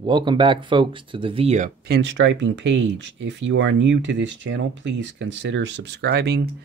Welcome back folks to the Villa pinstriping page. If you are new to this channel, please consider subscribing.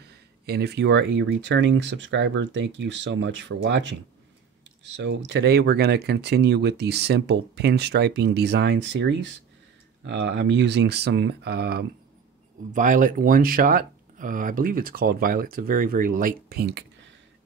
And if you are a returning subscriber, thank you so much for watching. So today we're going to continue with the simple pinstriping design series. Uh, I'm using some um, Violet One Shot. Uh, I believe it's called Violet. It's a very, very light pink.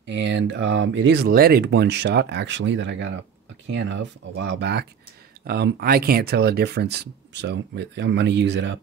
And um, it is leaded One Shot, actually, that I got a, a can of a while back. Um, I can't tell a difference, so I'm going to use it up.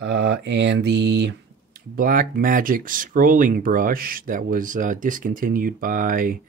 Uh, and the Black Magic scrolling brush that was uh, discontinued by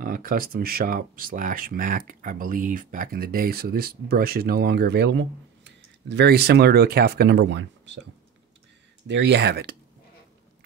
uh, Kustom Shop slash Mack, I believe, back in the day. So this brush is no longer available. It's very similar to a Kafka number one. So there you have it.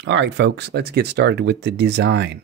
All right, folks, let's get started with the design.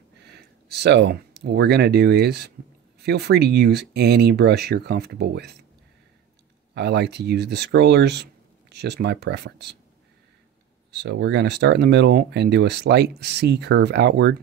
So what we're going to do is feel free to use any brush you're comfortable with. I like to use the scrollers. It's just my preference. So we're going to start in the middle and do a slight C curve outward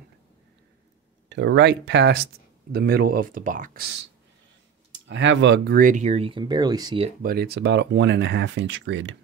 to right past the middle of the box. I have a grid here. You can barely see it, but it's about a one and a half inch grid.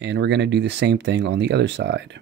And we're going to do the same thing on the other side.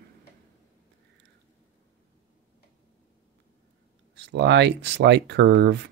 Slight, slight curve,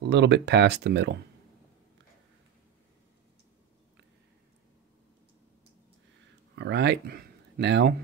a little bit past the middle. All right, now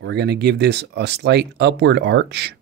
we're going to give this a slight upward arch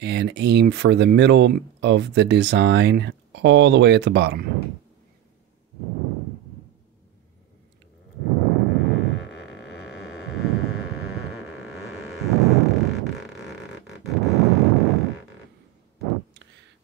and aim for the middle of the design all the way at the bottom.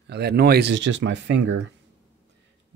Now that noise is just my finger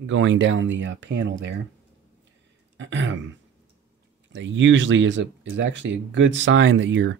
going down the uh, panel there. that usually is a is actually a good sign that you're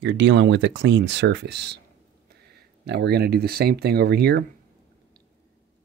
you're dealing with a clean surface. Now we're going to do the same thing over here.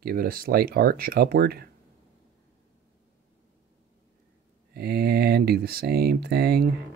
Give it a slight arch upward. And do the same thing.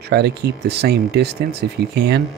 Try to keep the same distance if you can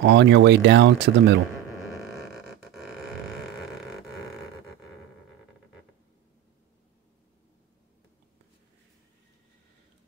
on your way down to the middle.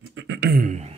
now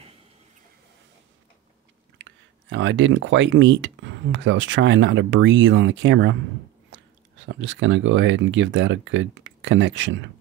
I didn't quite meet because I was trying not to breathe on the camera. So I'm just going to go ahead and give that a good connection.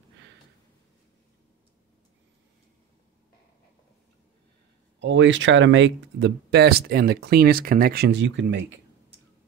Always try to make the best and the cleanest connections you can make.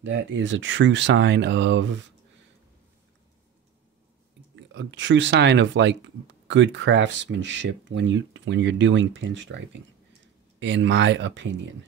That is a true sign of a true sign of like good craftsmanship when you when you're doing pinstriping in my opinion.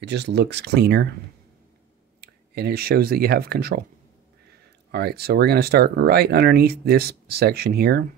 It just looks cleaner and it shows that you have control. All right so we're going to start right underneath this section here.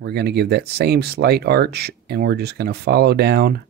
We're going to give that same slight arch and we're just going to follow down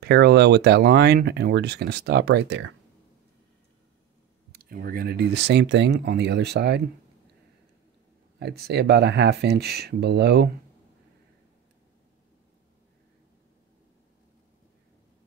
parallel with that line and we're just going to stop right there. And we're going to do the same thing on the other side I'd say about a half inch below.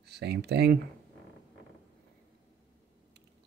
Same thing.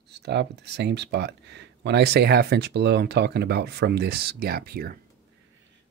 Stop at the same spot. When I say half inch below, I'm talking about from this gap here.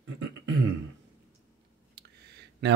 now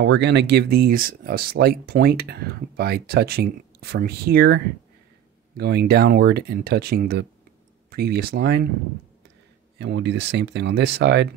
we're going to give these a slight point by touching from here, going downward and touching the previous line and we'll do the same thing on this side.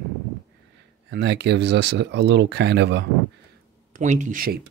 And that gives us a, a little kind of a pointy shape.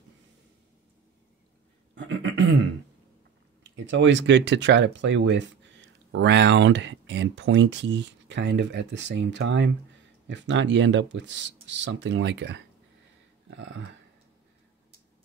It's always good to try to play with round and pointy kind of at the same time. If not you end up with something like a uh,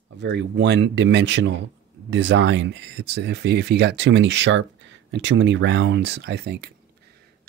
a very one-dimensional design. It's if, if you got too many sharp and too many rounds i think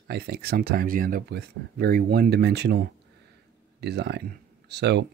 I think sometimes you end up with very one-dimensional design. So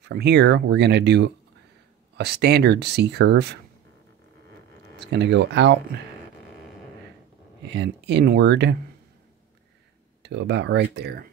from here, we're going to do a standard C curve. It's going to go out and inward to about right there.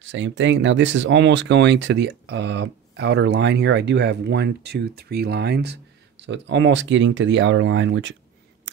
Same thing. Now this is almost going to the uh, outer line here. I do have one, two, three lines. So it's almost getting to the outer line, which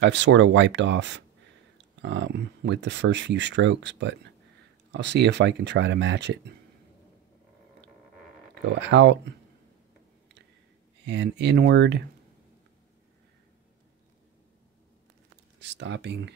I've sort of wiped off um, with the first few strokes, but I'll see if I can try to match it. Go out and inward, stopping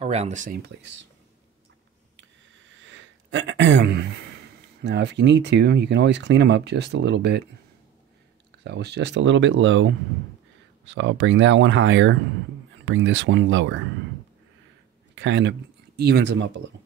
around the same place. now, if you need to, you can always clean them up just a little bit. Because I was just a little bit low. So I'll bring that one higher bring this one lower. Kind of evens them up a little.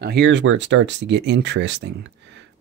Now here's where it starts to get interesting.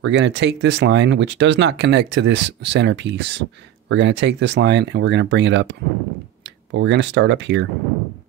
We're going to take this line, which does not connect to this centerpiece. We're going to take this line and we're going to bring it up. But we're going to start up here and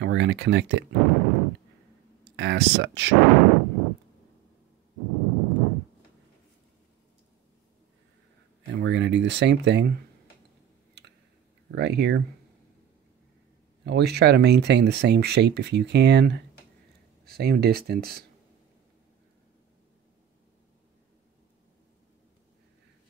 we're going to connect it as such. And we're going to do the same thing right here. Always try to maintain the same shape if you can, same distance.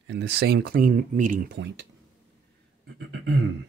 And the same clean meeting point.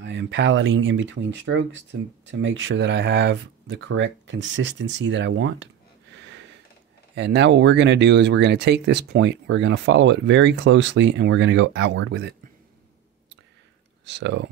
I am paletting in between strokes to, to make sure that I have the correct consistency that I want. And now what we're going to do is we're going to take this point, we're going to follow it very closely, and we're going to go outward with it. So,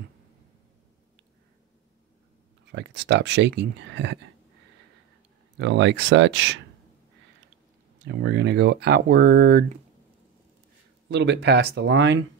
if I could stop shaking, go like such. And we're going to go outward a little bit past the line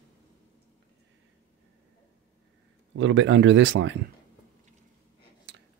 a little bit under this line.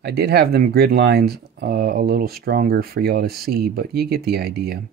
I did have them grid lines uh, a little stronger for y'all to see, but you get the idea.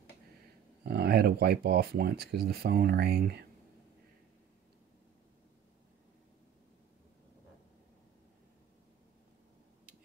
Uh, I had to wipe off once because the phone rang.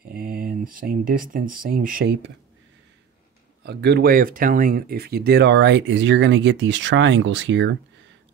And same distance, same shape. A good way of telling if you did all right is you're going to get these triangles here.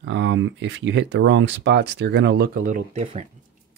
Um, if you hit the wrong spots, they're going to look a little different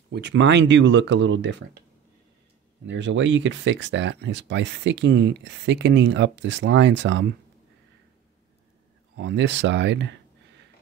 which mine do look a little different. And there's a way you could fix that is by thickening, thickening up this line some on this side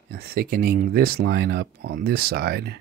and thickening this line up on this side.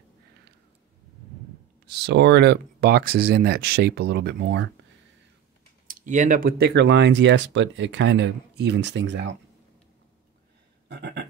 Sort of boxes in that shape a little bit more. You end up with thicker lines, yes, but it kind of evens things out.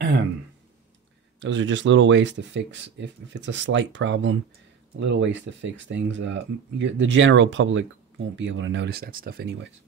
Those are just little ways to fix if, if it's a slight problem little ways to fix things. Uh, the general public won't be able to notice that stuff anyways.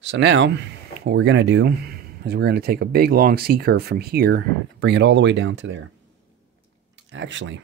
So now, what we're going to do is we're going to take a big long C curve from here, bring it all the way down to there. Actually,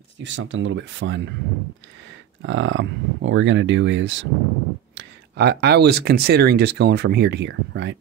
let's do something a little bit fun. Um, what we're going to do is, I, I was considering just going from here to here, right?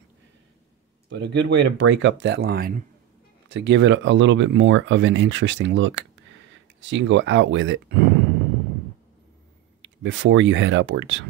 But a good way to break up that line, to give it a, a little bit more of an interesting look, so you can go out with it before you head upwards.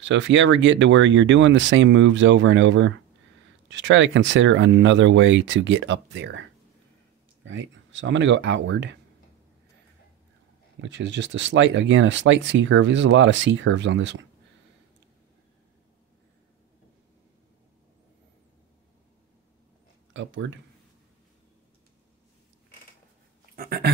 So if you ever get to where you're doing the same moves over and over, just try to consider another way to get up there. Right? So I'm going to go outward, which is just a slight, again, a slight C curve. There's a lot of C curves on this one. Upward.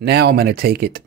Now I'm going to take it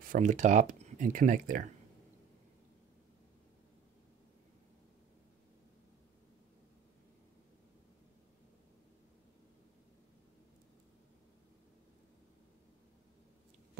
from the top and connect there.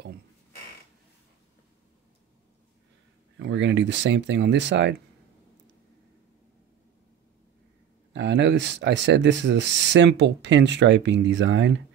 Boom. And we're going to do the same thing on this side. Now, I know this. I said this is a simple pinstriping design.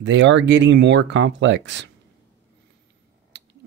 They are getting more complex.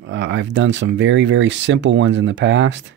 Uh, I've done some very, very simple ones in the past.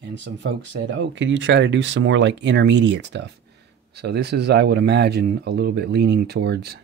And some folks said, oh, could you try to do some more like intermediate stuff? So this is, I would imagine, a little bit leaning towards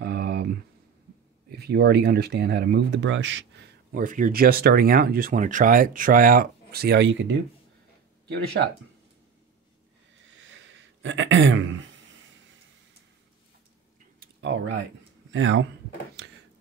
um, if you already understand how to move the brush, or if you're just starting out and just want to try it, try out, see how you can do, give it a shot. All right, now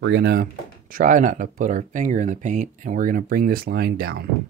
we're gonna try not to put our finger in the paint and we're gonna bring this line down.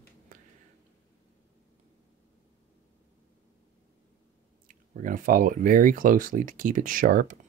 We're to follow it very closely to keep it sharp.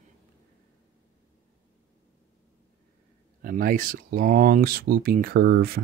A nice long swooping curve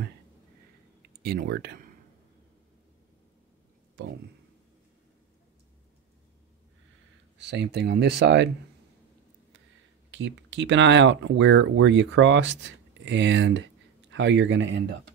inward. Boom. Same thing on this side. Keep keep an eye out where where you crossed and how you're going to end up.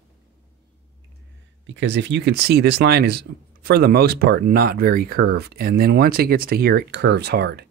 Because if you can see this line is for the most part not very curved and then once it gets to here it curves hard.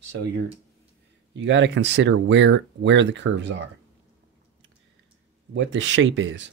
So you're you got to consider where where the curves are. What the shape is.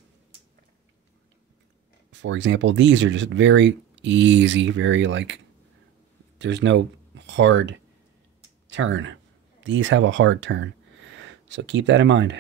For example, these are just very easy, very like there's no hard turn. These have a hard turn. So keep that in mind.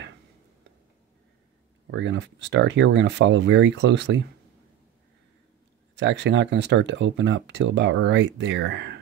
We're going to start here. We're going to follow very closely. It's actually not going to start to open up till about right there.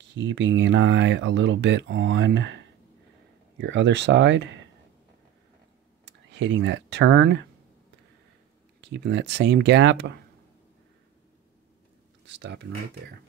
Keeping an eye a little bit on your other side. Hitting that turn. Keeping that same gap. Stopping right there.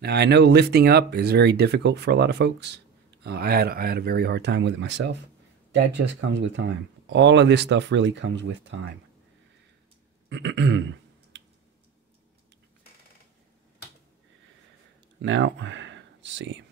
Now I know lifting up is very difficult for a lot of folks. Uh, I had I had a very hard time with it myself. That just comes with time. All of this stuff really comes with time. now, let's see.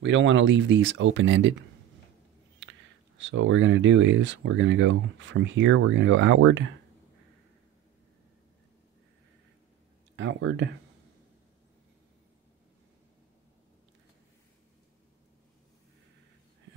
We don't want to leave these open-ended. So what we're going to do is we're going to go from here, we're going to go outward. Outward.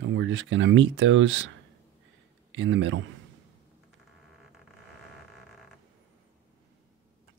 And we're just going to meet those in the middle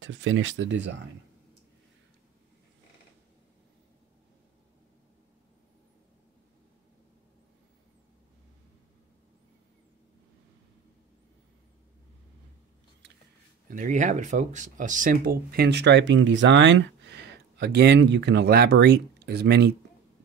to finish the design. And there you have it, folks. A simple pinstriping design. Again, you can elaborate as many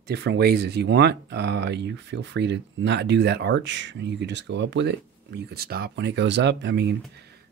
different ways as you want. Uh, you feel free to not do that arch. You could just go up with it. You could stop when it goes up. I mean,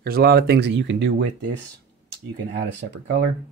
there's a lot of things that you can do with this. You can add a separate color.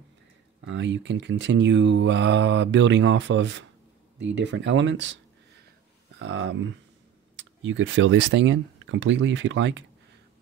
Uh, you can continue uh, building off of the different elements. Um, you could fill this thing in completely if you'd like.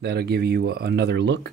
That'll give you another look.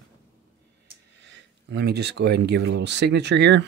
Let me just go ahead and give it a little signature here.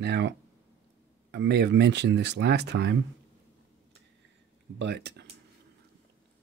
Now, I may have mentioned this last time, but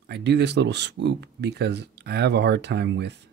I do this little swoop because I have a hard time with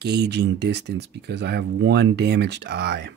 gauging distance because I have one damaged eye.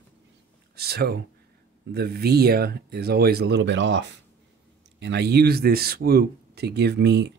So the Villa is always a little bit off. And I use this swoop to give me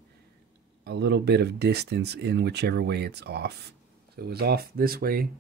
a little bit of distance in whichever way it's off. So it was off this way,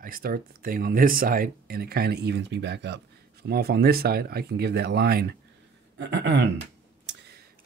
I start the thing on this side and it kind of evens me back up. If I'm off on this side, I can give that line uh,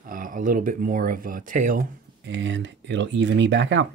a little bit more of a tail and it'll even me back out.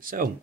So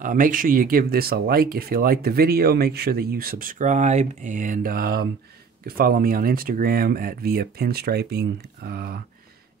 uh, make sure you give this a like if you like the video. Make sure that you subscribe and um, you can follow me on Instagram at Villa pinstriping. Uh,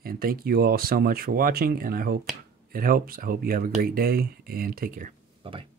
and thank you all so much for watching and I hope it helps. I hope you have a great day and take care. Bye-bye.